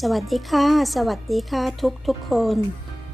สวัสดีค่ะ สวัสดีค่ะทุกทุกคน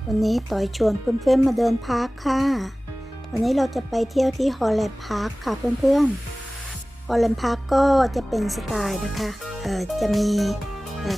วันนี้ต่อยชวนเพื่อนๆมาเดินพาร์คค่ะ วันนี้เราจะไปเที่ยวที่ฮอลแลนด์พาร์คค่ะเพื่อนๆฮอลแลนด์พาร์คก็จะเป็นสไตล์นะคะเอ่อจะมี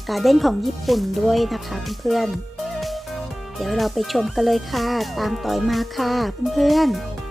การ์เด้นของญี่ปุ่นด้วยนะคะเพื่อนๆเดี๋ยวเราไปชมกันเลยค่ะ ตามต่อยมาค่ะเพื่อนๆ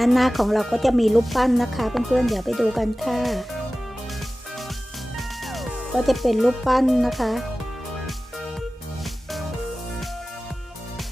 ด้านหน้าของเราก็จะมีรูปปั้นนะคะเพื่อนๆเดี๋ยวไปดูกันค่ะ ก็จะเป็นรูปปั้นนะคะ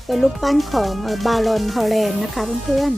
เป็นรูปปั้นของบารอนฮอลแลนด์นะคะเพื่อน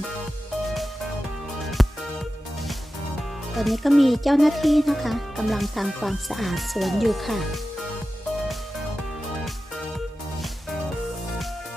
ๆตอนนี้ก็มีเจ้าหน้าที่นะคะกำลังทำความสะอาดสวนอยู่ค่ะ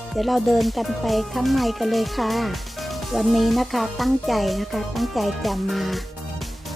เดี๋ยวเราเดินกันไปข้างในกันเลยค่ะ วันนี้นะคะตั้งใจนะคะตั้งใจจะมา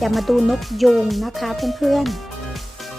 จะมาดูนกยูงนะคะเพื่อน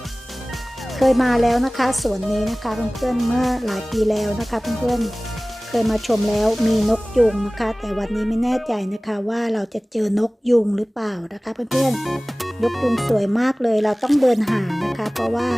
ๆ เคยมาแล้วนะคะสวนนี้นะคะเพื่อนๆเมื่อหลายปีแล้วนะคะเพื่อนๆ เคยมาชมแล้วมีนกยูงนะคะ แต่วันนี้ไม่แน่ใจนะคะว่าเราจะเจอนกยูงหรือเปล่านะคะเพื่อนๆนกยูงสวยมากเลยเราต้องเดินหานะคะ เพราะว่า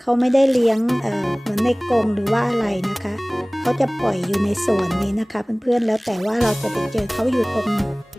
เขาไม่ได้เลี้ยงเอ่อเหมือนในกรงหรือว่าอะไรนะคะ เขาจะปล่อยอยู่ในสวนนี้นะคะ เพื่อนๆ แล้วแต่ว่าเราจะไปเจอเขาอยู่ตรง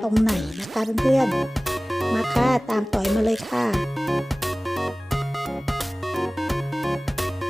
ตรงไหนนะคะเพื่อนๆ มาค่ะตามต่อยมาเลยค่ะ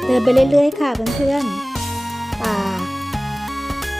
เดินไปเรื่อยๆ ค่ะเพื่อนๆ ป่า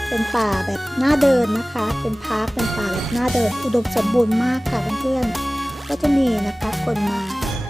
เป็นป่าแบบน่าเดินนะคะ เป็นพาร์คเป็นป่าแบบน่าเดิน อุดมสมบูรณ์มากค่ะเพื่อนๆ ก็จะมีนะคะคนมา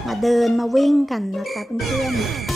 มาเดินมาวิ่งกันนะคะเพื่อนๆ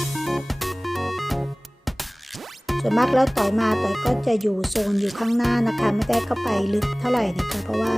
ส่วนมากแล้วต่อยมาต่อยก็จะอยู่โซนอยู่ข้างหน้านะคะ ไม่ได้เข้าไปลึกเท่าไหร่นะคะ เพราะว่า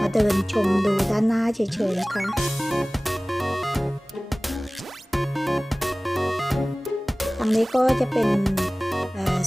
มาเดินชมดูด้านหน้าเฉยๆนะคะทางนี้ก็จะเป็น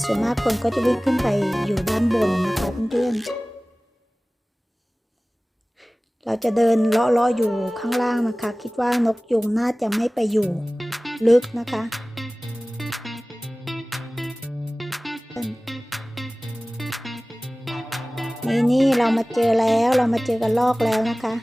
ส่วนมากคนก็จะวิ่งขึ้นไปอยู่ด้านบนนะคะเพื่อนๆ เราจะเดินเลาะๆอยู่ข้างล่างนะคะ คิดว่านกยุงน่าจะไม่ไปอยู่ลึกนะคะ นี่นี่เรามาเจอแล้วเรามาเจอกันลอกแล้วนะคะ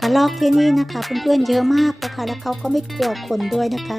กระลอกที่นี่นะคะเพื่อนๆเยอะมากนะคะ แล้วเขาก็ไม่กลัวคนด้วยนะคะ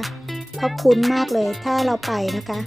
เขาคุ้นมากเลยถ้าเราไปนะคะ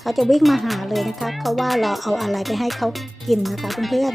เขาจะวิ่งมาหาเลยนะคะเขาว่าเราเอาอะไรไปให้เขากินนะคะเพื่อน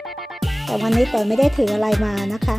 ๆแต่วันนี้ต่อยไม่ได้ถืออะไรมานะคะ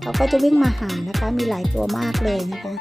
เขาก็จะวิ่งมาหานะคะมีหลายตัวมากเลยนะคะ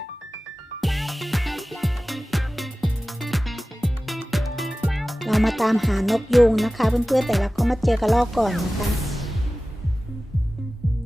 เรามาตามหานกยูงนะคะเพื่อนๆแต่เราก็มาเจอกระรอกก่อนนะคะ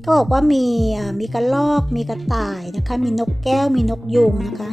ก็บอกว่ามีอ่ามีกระรอกมีกระต่ายนะคะ มีนกแก้วมีนกยูงนะคะ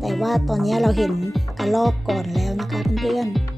แต่ว่าตอนนี้เราเห็นกระรอกก่อนแล้วนะคะเพื่อนๆ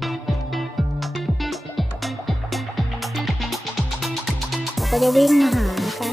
เราก็จะวิ่งมาหานะคะ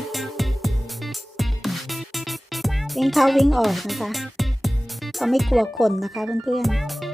วิ่งเข้าวิ่งออกนะคะเขาไม่กลัวคนนะคะเพื่อนๆ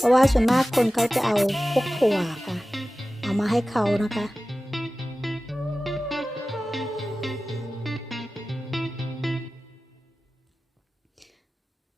เพราะว่าส่วนมากคนเขาจะเอาพวกถั่วค่ะ เอามาให้เขานะคะ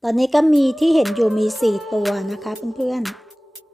ตอนนี้ก็มีที่เห็นอยู่มีสี่ตัวนะคะเพื่อน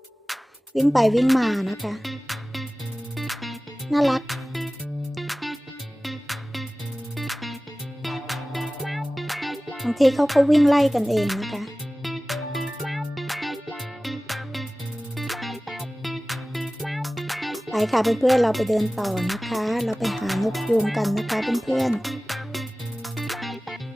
ๆ วิ่งไปวิ่งมานะคะ น่ารัก บางทีเขาก็วิ่งไล่กันเองนะคะ ค่ะเพื่อนๆเราไปเดินต่อนะคะ เราไปหานกยูงกันนะคะเพื่อนๆ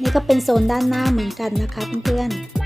นี่ก็เป็นโซนด้านหน้าเหมือนกันนะคะเพื่อนๆ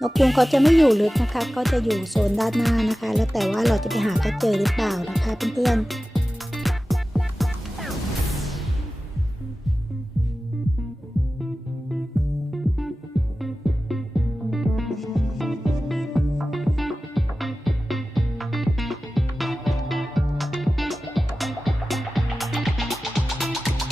นกยูงเขาจะไม่อยู่ลึกนะคะก็จะอยู่โซนด้านหน้านะคะ แล้วแต่ว่าเราจะไปหาเขาเจอหรือเปล่านะคะเพื่อนๆ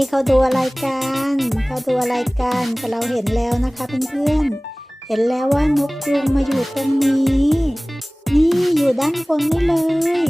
นี่เขาดูอะไรกันเขาดูอะไรกันแต่เราเห็นแล้วนะคะเพื่อนๆเห็นแล้วว่านกยุงมาอยู่ตรงนี้ นี่อยู่ด้านบนนี่เลย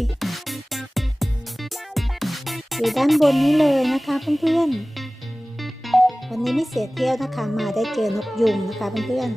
อยู่ด้านบนนี้เลยนะคะเพื่อนๆวันนี้ไม่เสียเที่ยวนะคะมาได้เจอนกยุงนะคะเพื่อน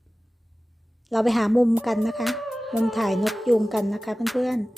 ๆเราไปหามุมกันนะคะ มุมถ่ายนกยุงกันนะคะเพื่อนๆ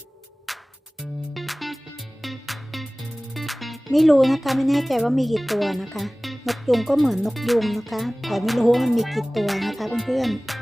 ไม่รู้นะคะไม่แน่ใจว่ามีกี่ตัวนะคะ นกยุงก็เหมือนนกยุงนะคะแต่ไม่รู้ว่ามันมีกี่ตัวนะคะเพื่อนๆ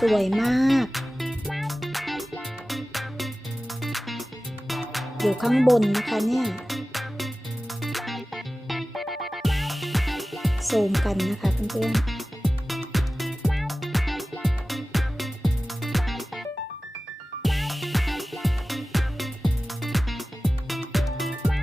สวยมาก อยู่ข้างบนนะคะเนี่ยซูมกันนะคะเพื่อนๆ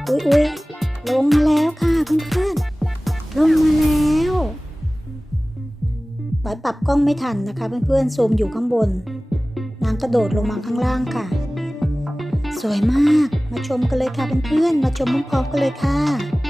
อุ้ยอุ้ยลงมาแล้วค่ะเพื่อนๆลงมาแล้วปอยปรับกล้องไม่ทันนะคะ เพื่อนๆซูมอยู่ข้างบน นางกระโดดลงมาข้างล่างค่ะ สวยมากมาชมกันเลยค่ะเพื่อนๆมาชมพร้อมๆกันเลยค่ะ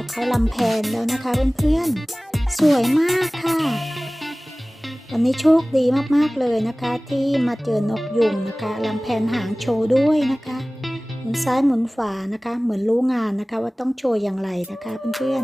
ว้าวเขาลำแพนแล้วนะคะเพื่อนๆ สวยมากค่ะ วันนี้โชคดีมากๆเลยนะคะ ที่มาเจอนกยุงนะคะลำแพนหางโชว์ด้วยนะคะหมุนซ้ายหมุนขวานะคะ เหมือนรู้งานนะคะ ว่าต้องโชว์อย่างไรนะคะเพื่อน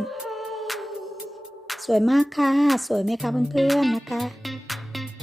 ๆ สวยมากค่ะ สวยไหมคะเพื่อนๆนะคะ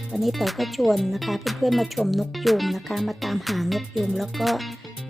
วันนี้ต่อก็ชวนนะคะเพื่อนๆมาชมนกยุงนะคะ มาตามหานกยุงแล้วก็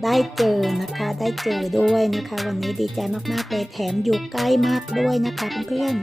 ได้เจอนะคะได้เจอด้วยนะคะ วันนี้ดีใจมากๆเลยแถมอยู่ใกล้มากด้วยนะคะเพื่อน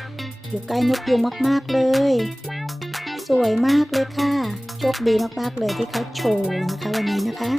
ๆอยู่ใกล้นกยุงมากๆเลย สวยมากเลยค่ะโชคดีมากๆเลยที่เขาโชว์นะคะวันนี้นะคะ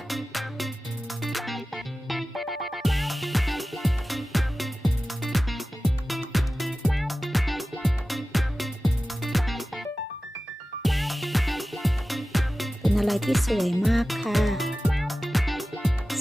เป็นอะไรที่สวยมากค่ะ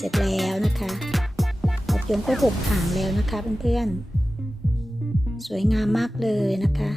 เสร็จแล้วนะคะนกยงก็หกหางแล้วนะคะเพื่อนๆ สวยงามมากเลยนะคะ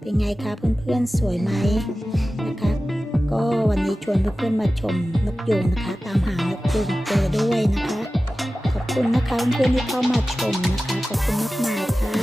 เป็นไงคะเพื่อนๆ สวยไหมนะคะ ก็วันนี้ชวนเพื่อนๆมาชมนกยูงนะคะ ตามหานกยูงเจอด้วยนะคะ ขอบคุณนะคะเพื่อนๆที่เข้ามาชมนะคะ ขอบคุณมากมายค่ะ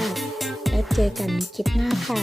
แล้วเจอกันคลิปหน้าค่ะ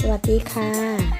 สวัสดีค่ะ